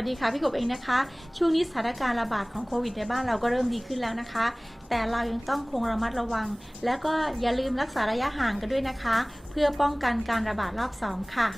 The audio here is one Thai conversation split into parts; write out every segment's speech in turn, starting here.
วัสดีค่ะพี่กบเองนะคะ ช่วงนี้สถานการณ์ระบาดของโควิดในบ้านเราก็เริ่มดีขึ้นแล้วนะคะ แต่เรายังต้องคงระมัดระวัง แล้วก็อย่าลืมรักษาระยะห่างกันด้วยนะคะ เพื่อป้องกันการระบาดรอบ 2 ค่ะ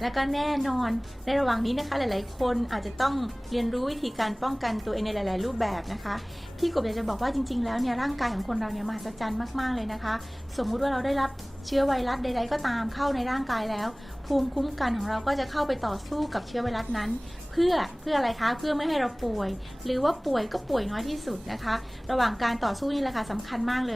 และก็แน่นอนในระหว่างนี้นะคะหลาย ๆ คนอาจจะต้องเรียนรู้วิธีการป้องกันตัวเองในหลาย ๆ รูปแบบนะคะ พี่กบอยากจะบอกว่าจริง ๆ แล้วเนี่ยร่างกายของคนเราเนี่ยมหัศจรรย์มาก ๆ เลยนะคะ สมมุติว่าเราได้รับเชื้อไวรัสใด ๆ ก็ตามเข้าในร่างกายแล้ว ภูมิคุ้มกันของเราก็จะเข้าไปต่อสู้กับเชื้อไวรัสนั้น เพื่อเพื่ออะไรคะเพื่อไม่ให้เราป่วย หรือว่าป่วยก็ป่วยน้อยที่สุดนะคะ ระหว่างการต่อสู้นี่แหละค่ะสำคัญมากเล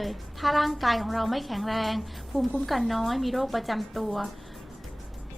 ย ถ้าร่างกายของเราไม่แข็งแรง ภูมิคุ้มกันน้อยมีโรคประจำตัว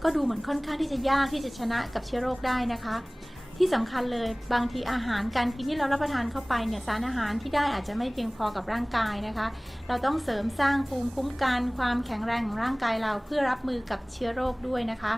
ก็ดูเหมือนค่อนข้างที่จะยากที่จะชนะกับเชื้อโรคได้นะคะ ที่สำคัญเลยบางทีอาหารการกินที่เรารับประทานเข้าไปเนี่ยสารอาหารที่ได้อาจจะไม่เพียงพอกับร่างกายนะคะ เราต้องเสริมสร้างภูมิคุ้มกันความแข็งแรงของร่างกายเราเพื่อรับมือกับเชื้อโรคด้วยนะคะ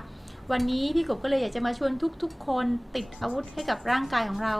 วันนี้พี่กบก็เลยอยากจะมาชวนทุกๆ คนติดอาวุธให้กับร่างกายของเรา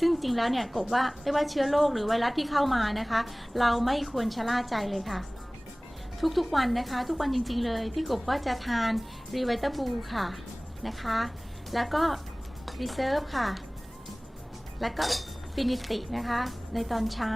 ซึ่งจริงแล้วเนี่ยกบว่าไม่ว่าเชื้อโรคหรือไวรัสที่เข้ามานะคะ เราไม่ควรชะล่าใจเลยค่ะ ทุกๆวันนะคะ ทุกวันจริงๆเลย พี่กบก็จะทานรีไวตาบูค่ะนะคะ แล้วก็ Reserve ค่ะ แล้วก็ฟินิตินะคะ ในตอนเช้า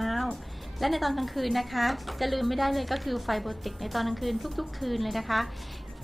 และในตอนกลางคืนนะคะ จะลืมไม่ได้เลยก็คือไฟโบติกในตอนกลางคืนทุก ๆ คืนเลยนะคะ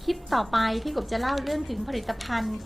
คลิปต่อไปพี่กบจะเล่าเรื่องถึงผลิตภัณฑ์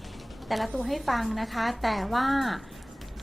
แต่ละตัวให้ฟังนะคะ แต่ว่า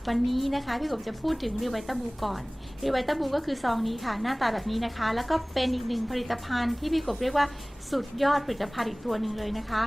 วันนี้นะคะพี่กบจะพูดถึงรีไวตาบูก่อนรีไวตาบูก็คือซองนี้ค่ะ หน้าตาแบบนี้นะคะ แล้วก็เป็นอีกหนึ่งผลิตภัณฑ์ที่พี่กบเรียกว่าสุดยอดผลิตภัณฑ์อีกตัวหนึ่งเลยนะคะ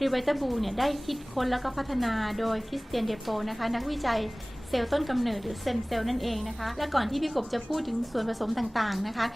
รีไวตาบูเนี่ยได้คิดค้นแล้วก็พัฒนาโดยคริสเตียนเดโปนะคะ นักวิจัยเซลล์ต้นกำเนิดหรือเซมเซลล์นั่นเองนะคะ และก่อนที่พี่กบจะพูดถึงส่วนผสมต่างๆนะคะ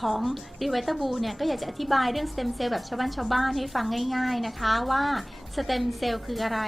ของรีไวตาบูเนี่ยก็อยากจะอธิบายเรื่องสเต็มเซลล์แบบชาวบ้านชาวบ้านให้ฟังง่ายๆนะคะว่าสเต็มเซลล์คืออะไร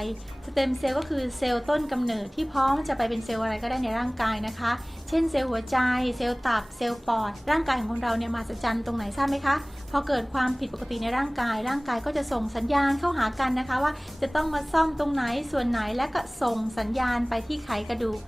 สเต็มเซลล์ก็คือเซลล์ต้นกำเนิดที่พร้อมจะไปเป็นเซลล์อะไรก็ได้ในร่างกายนะคะ ช่นเซลล์หัวใจ เซลล์ตับ เซลล์ปอด ร่างกายของคนเราเนี่ยมาสัจจันตรงไหนทราบไหมคะ พอเกิดความผิดปกติในร่างกาย ร่างกายก็จะส่งสัญญาณเข้าหากันนะคะ ว่าจะต้องมาซ่อมตรงไหนส่วนไหนและก็ส่งสัญญาณไปที่ไขกระดูก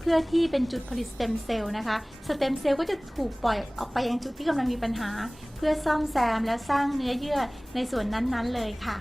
เพื่อที่เป็นจุดผลิตสเต็มเซลล์นะคะ สเต็มเซลล์ก็จะถูกปล่อยออกไปยังจุดที่กำลังมีปัญหา เพื่อซ่อมแซมและสร้างเนื้อเยื่อในส่วนนั้นๆเลยค่ะ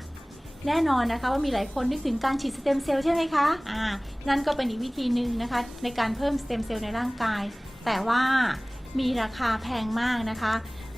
แน่นอนนะคะว่ามีหลายคนนึกถึงการฉีดสเต็มเซลล์ใช่ไหมคะอ่านั่นก็เป็นอีกวิธีหนึ่งนะคะ ในการเพิ่มสเต็มเซลล์ในร่างกาย แต่ว่ามีราคาแพงมากนะคะ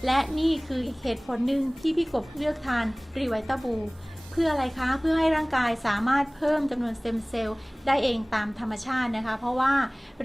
และนี่คืออีกเหตุผลหนึ่งที่พี่กบเลือกทานรีไวตาบู เพื่ออะไรคะเพื่อให้ร่างกายสามารถเพิ่มจำนวนสเต็มเซลล์ได้เองตามธรรมชาตินะคะ เพราะว่า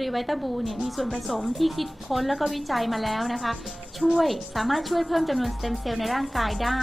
รีไวตาบูเนี่ยมีส่วนผสมที่คิดค้นแล้วก็วิจัยมาแล้วนะคะ ช่วยสามารถช่วยเพิ่มจำนวนสเต็มเซลล์ในร่างกายได้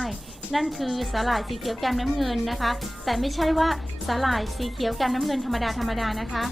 นั่นคือสาหร่ายสีเขียวแกมน้ำเงินนะคะ แต่ไม่ใช่ว่าสาหร่ายสีเขียวแกมน้ำเงินธรรมดาธรรมดานะคะ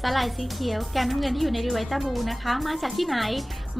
สาหร่ายสีเขียวแกมน้ำเงินที่อยู่ในรีไวตาบูนะคะ มาจากที่ไหน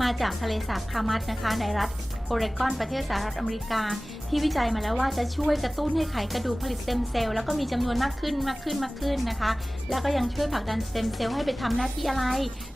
มาจากทะเลสาบคามัสนะคะ ในรัฐ โอเรกอนประเทศสหรัฐอเมริกา ที่วิจัยมาแล้วว่าจะช่วยกระตุ้นให้ไขกระดูกผลิตสเต็มเซลล์แล้วก็มีจำนวนมากขึ้นมากขึ้นมากขึ้นนะคะ แล้วก็ยังช่วยผลักดันสเต็มเซลล์ให้ไปทำหน้าที่อะไร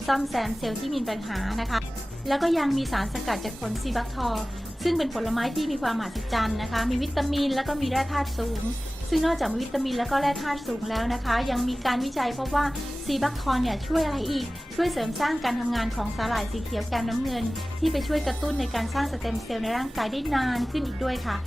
ซ่อมแซมเซลล์ที่มีปัญหานะคะ แล้วก็ยังมีสารสกัดจากผลซีบักทอร์ซึ่งเป็นผลไม้ที่มีความมหัศจรรย์นะคะ มีวิตามิน แล้วก็มีแร่ธาตุสูง ซึ่งนอกจากวิตามินแล้วก็แร่ธาตุสูงแล้วนะคะ ยังมีการวิจัยพบว่าซีบักทอนเนี่ยช่วยอะไรอีก ช่วยเสริมสร้างการทำงานของสาหร่ายสีเขียวแกมน้ำเงิน ที่ไปช่วยกระตุ้นในการสร้างสเต็มเซลล์ในร่างกายได้นานขึ้นอีกด้วยค่ะ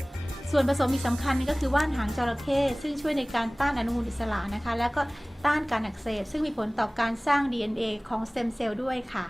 ส่วนผสมอีกสำคัญก็คือว่านหางจระเข้ซึ่งช่วยในการต้านอนุมูลอิสระนะคะ แล้วก็ต้านการอักเสบซึ่งมีผลต่อการสร้าง DNA ของสเต็มเซลล์ด้วยค่ะ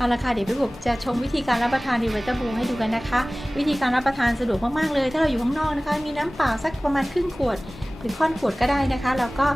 เอาละค่ะเดี๋ยวพี่บุบจะชมวิธีการรับประทานรีไวตาบูให้ดูกันนะคะ วิธีการรับประทานสะดวกมากๆเลย ถ้าเราอยู่ข้างนอกนะคะ มีน้ำเปล่าสักประมาณครึ่งขวด หรือค่อนขวดก็ได้นะคะแล้วก็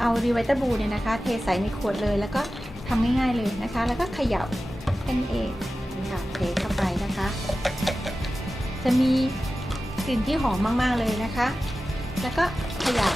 เอารีไวตาบูเนี่ยนะคะ เทใส่ในขวดเลยแล้วก็ทำง่ายๆเลยนะคะ แล้วก็เขย่าแค่นี้เองนี่ค่ะเทเข้าไปนะคะ จะมีกลิ่นที่หอมมากๆเลยนะคะ แล้วก็เขย่า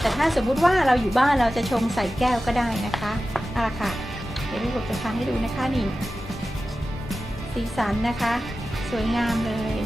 แต่ถ้าสมมุติว่าเราอยู่บ้านเราจะชงใส่แก้วก็ได้นะคะเอาละค่ะ เดี๋ยวพี่ผมจะทำให้ดูนะคะนี่ สีสันนะคะ สวยงามเลย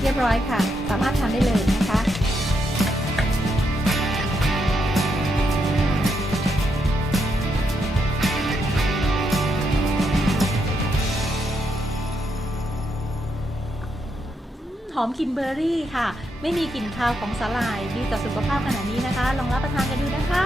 เรียบร้อยค่ะ สามารถทำได้เลยนะคะ อมกลิ่นเบอร์รี่ค่ะ ไม่มีกลิ่นคาวของสาหร่าย ดีต่อสุขภาพขนาดนี้นะคะ ลองรับประทานกันดูนะคะ